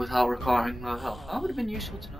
without requiring no help. That would have been useful to know.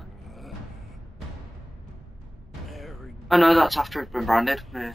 Oh that's after it's been branded. Yeah.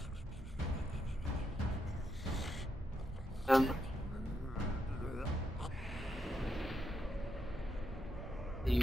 Um.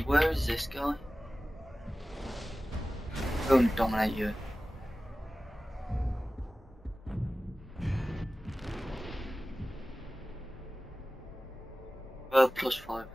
Where is this guy? Go and dominate you. Uh, plus five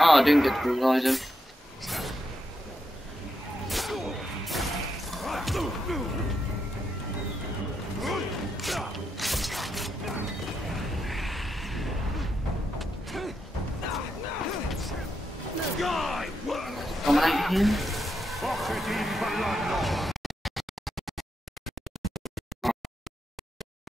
Oh, I didn't get to realise him. Dominate him?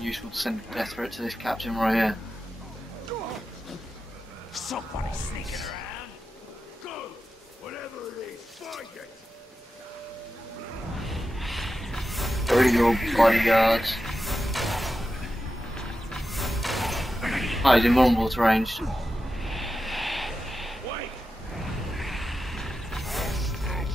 Useful to send a death threat to this captain right here. Somebody sneaking around. Go! Whatever it is, find it! Where are your bodyguards? Oh, he's invulnerable to ranged. Wait!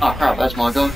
Oh crap, that's my guy.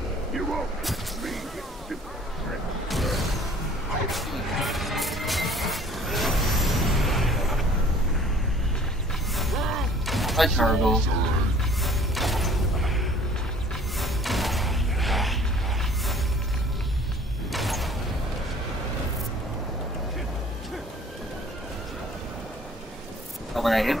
Dominate him.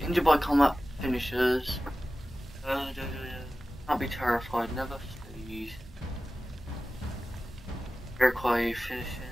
Injured by combat finishers. Uh. Can't be terrified, never flee. Require finishing.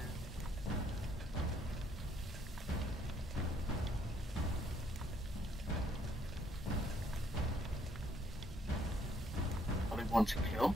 Only one to kill.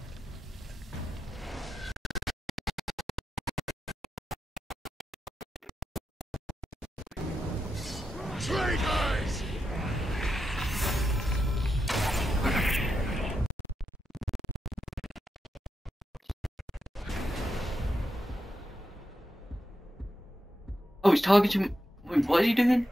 He's targeting Wait, what is he doing?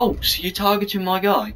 Oh, so you're targeting my guy?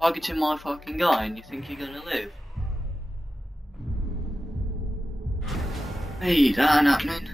Targeting my fucking guy and you think you're gonna live? Hey, that ain't happening.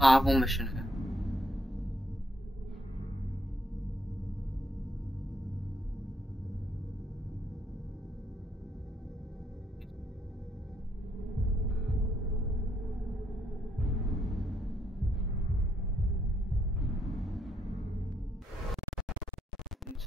I have one mission here.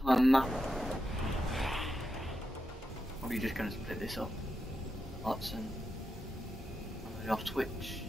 Time map. Probably just gonna split this up. Lots and off Twitch.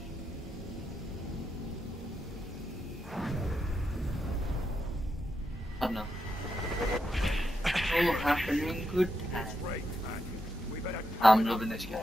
I don't know. All happening good man. I'm loving this game.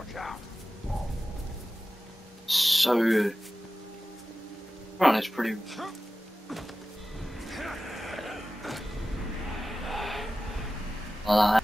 So. Run is pretty. Oh,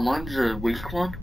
mine's a weak one.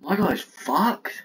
My guy's fucked.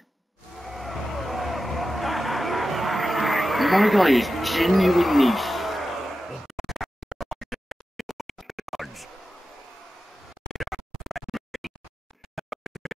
My guy is genuinely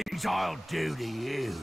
Things I'll do to you.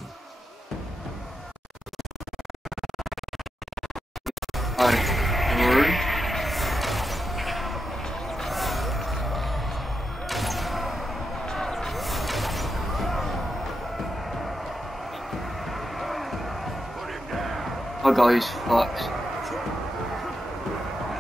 Alright, guy is fucked.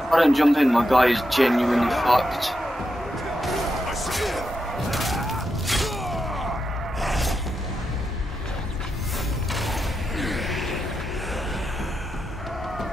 If I don't jump in, my guy is genuinely fucked.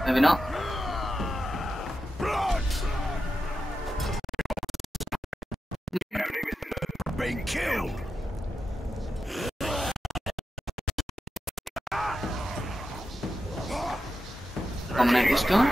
Maybe not. Dominate this guy.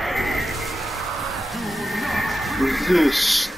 Resist.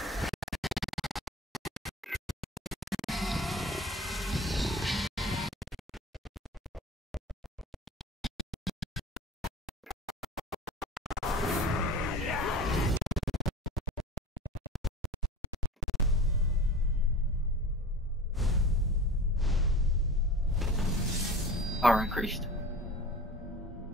Power increased.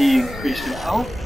Dominated. He increased in health.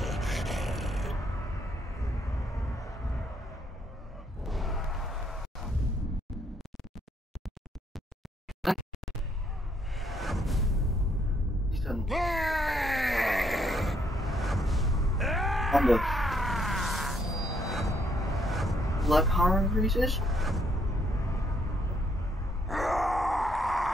Blood power increases?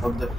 Of the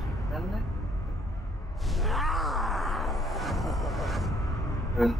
friendly?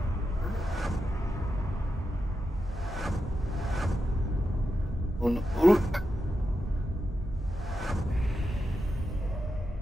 And on Uruk.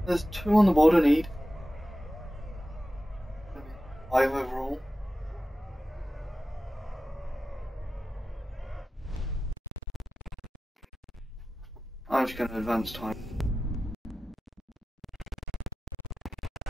There's two on the board I need. Five overall. I'm just gonna advance time.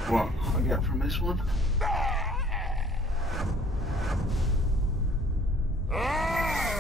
What I get from this one?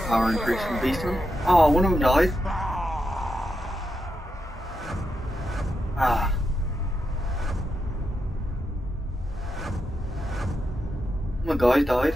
Power increase from Beastman. Oh, one of them died. Ah. My guy died.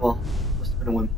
Well, must have been a win.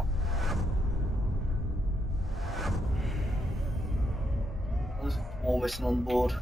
There's all missing on board.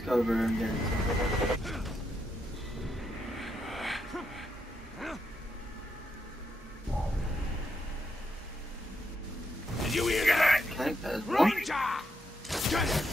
And get into Did you hear that? Okay, there's one. Ranger! Get it!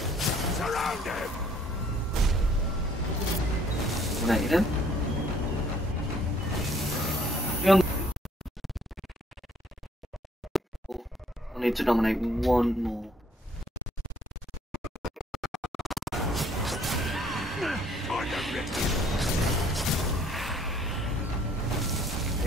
Surround him! Dominated him. Young. I need to dominate one more.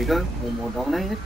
There you go, one more dominated.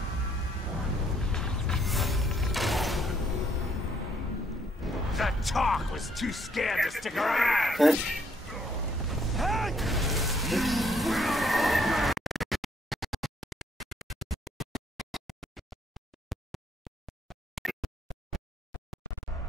The talk was too scared to stick around! Okay.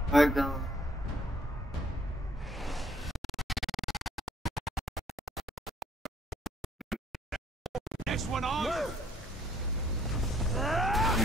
Back down. Next one on! Thank you. I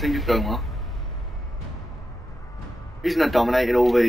think it's going well. He's not dominated all the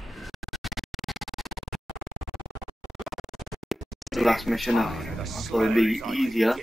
the last mission and be easier.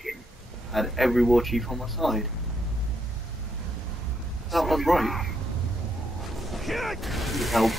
I had every war chief on my side. That was right. It helped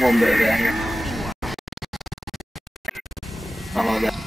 one bit of it like that.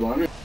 Um,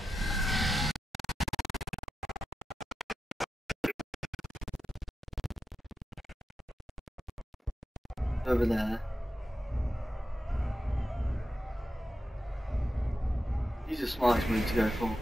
Over there. He's the smartest move to go for.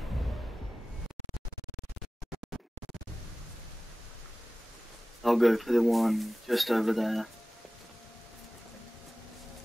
I'll go for the one just over there.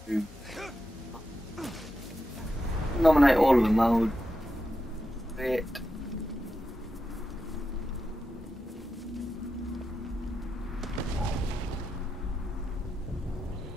Who- Nominate all of them, that would fit.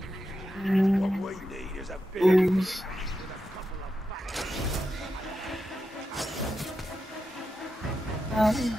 What we need is a bit of Ooze. Um,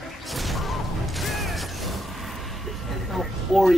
it's for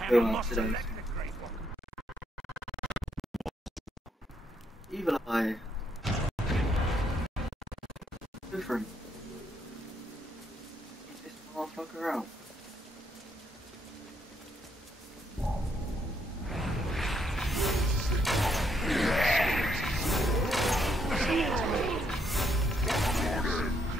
I don't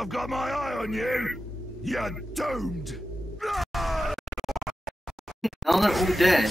I've got my eye on you! You're doomed! Now they're all dead.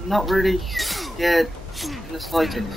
I'm not really scared in the slightest.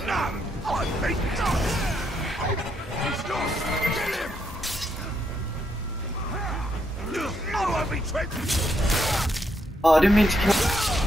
Oh, I didn't mean to kill.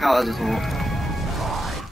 Didn't work out as I.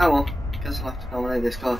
Oh well, guess I'll have to nominate this guy.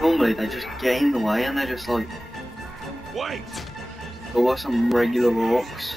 Normally they just get in the way and they're just like, Wait! there were some regular orcs.